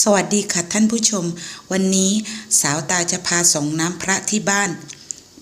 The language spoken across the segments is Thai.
สวัสดีค่ะท่านผู้ชม วันนี้สาวตาจะพาส่งน้ำพระที่บ้าน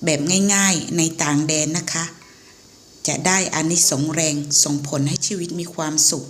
แบบง่ายๆในต่างแดนนะคะ จะได้อานิสงส์แรงส่งผลให้ชีวิตมีความสุข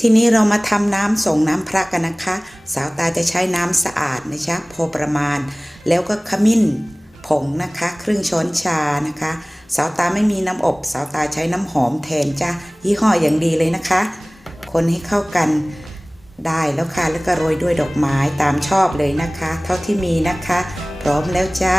ทีนี้เรามาทำน้ำส่งน้ำพระกันนะคะ สาวตาจะใช้น้ำสะอาดนะคะพอประมาณ แล้วก็ขมิ้นผงนะคะ ครึ่งช้อนชานะคะ สาวตาไม่มีน้ำอบ สาวตาใช้น้ำหอมแทนจ้ะยี่ห้ออย่างดีเลยนะคะ คนให้เข้ากันได้แล้วค่ะแล้วก็โรยด้วยดอกไม้ตามชอบเลยนะคะ เท่าที่มีนะคะ พร้อมแล้วจ้า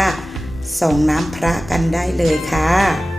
ส่งน้ำพระกันได้เลยค่ะ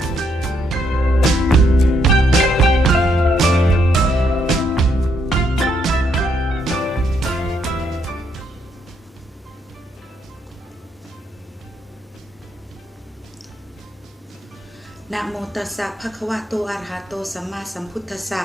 นะโมตัสสะภะคะวะโตอะระหะโตสัมมาสัมพุทธัสสะ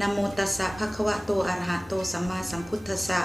นะโมตัสสะภะคะวะโตอะระหะโตสัมมาสัมพุทธัสสะ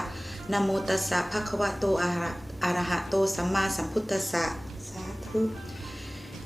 นะโมตัสสะภะคะวะโตอะระอะระหะโตสัมมาสัมพุทธัสสะสาธุ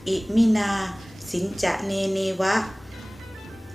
อิมินาสินจะเนเนวะ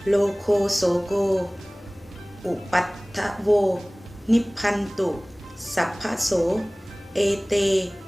โลโคโสโก อุปัตถโว นิพพันตุ สัพพะโส เอเต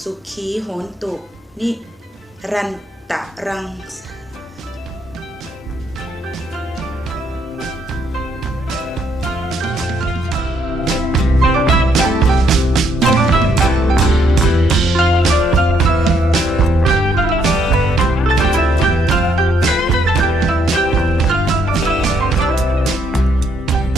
สุขีโหนตุ นิรันตะรังสา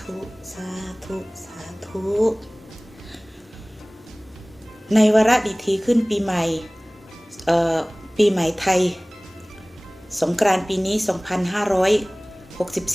ธุสาธุสาธุในวาระดิถีขึ้นปีใหม่ปีใหม่ไทย สงกรานต์ปีนี้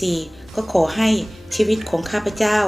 2564 ก็ขอให้ชีวิตของข้าพเจ้า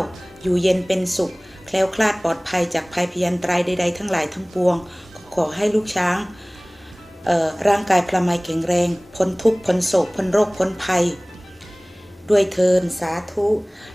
อยู่เย็นเป็นสุข แคล้วคลาดปลอดภัยจากภัยพยันตรายใดๆทั้งหลายทั้งปวง ก็ขอให้ลูกช้างร่างกายพลามัยแข็งแรง พ้นทุกข์พ้นโศกพ้นโรคพ้นภัย ด้วยเทินสาธุ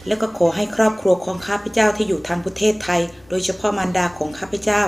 แล้วก็ขอให้ครอบครัวของข้าพเจ้าที่อยู่ทางประเทศไทย โดยเฉพาะมารดาของข้าพเจ้า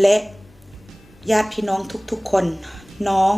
และญาติพี่น้องทุกๆคน น้อง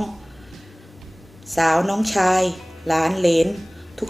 สาวน้องชาย หลานเหลน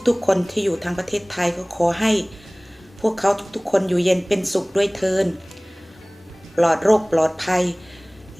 ทุกๆ คนที่อยู่ทางประเทศไทยก็ขอให้ พวกเขาทุกๆ คนอยู่เย็นเป็นสุขด้วยเทินปลอดโรคปลอดภัย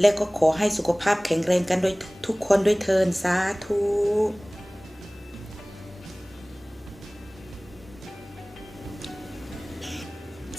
และก็ขอให้สุขภาพแข็งแรงกันด้วยทุกๆคนด้วยเทินสาธุ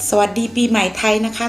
สวัสดีปีใหม่ไทยนะคะ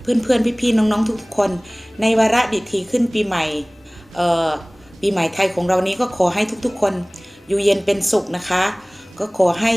เพื่อนๆพี่ๆน้องๆทุกคน ในวาระดิถีขึ้นปีใหม่ปีใหม่ไทยของเรานี้ก็ขอให้ทุกๆ คนอยู่เย็นเป็นสุขนะคะ ก็ขอให้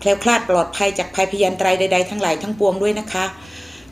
แคล้วคลาดปลอดภัยจากภัยพยันตรายใด ๆ ทั้งหลายทั้งปวงด้วยนะคะ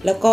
แล้วก็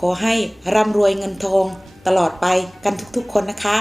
ขอให้ร่ำรวยเงินทองตลอดไปกันทุกๆ คนนะคะ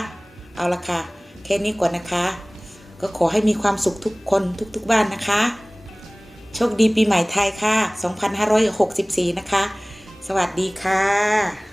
เอาละค่ะ แค่นี้ก่อนนะคะ ก็ขอให้มีความสุขทุกคนทุกๆบ้านนะคะ โชคดีปีใหม่ไทยค่ะ 2564 นะคะ สวัสดีค่ะ